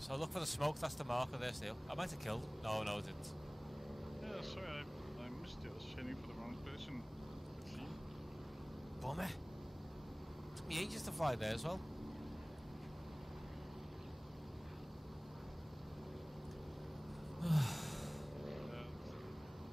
So look for the smoke, that's the marker there still. I might have killed him. No, no, I didn't. Yeah, sorry, I, I missed it. I was heading for the wrong person. it seemed. Bummer. Took me ages to fly there as well. Uh,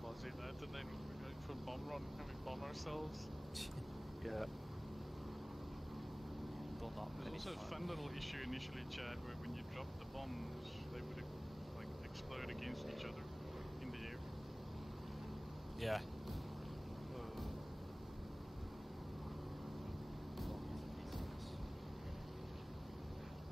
was it that and then we're going for a bomb run and we bomb ourselves? Yeah. Still not There's any also a fun. fun little issue initially, Chad, where when you drop the bombs, they would like explode against each other in the air. Yeah. Uh,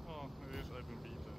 oh, it is open beta.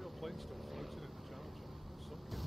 Your plane's still floating in the challenge. Something.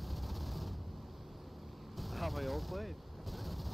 How my old plane?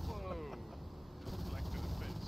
Whoa! Black to the fence.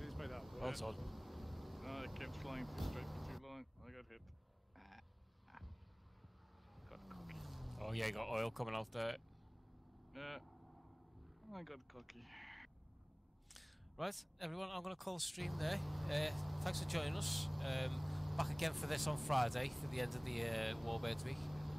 He's made out. Well done. No, I kept flying too straight for too long. I got hit. Got cocky. Oh yeah, you got oil coming out there. Yeah. I got cocky. Right, everyone, I'm going to call stream there. Uh, thanks for joining us. Um, back again for this on Friday for the end of the uh, Warbirds week.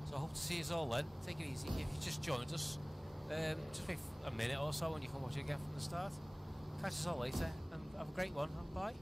So I hope to see you all then. Take it easy. If you just joined us, um, just wait a minute or so and you can watch it again from the start. Catch us all later and have a great one and bye.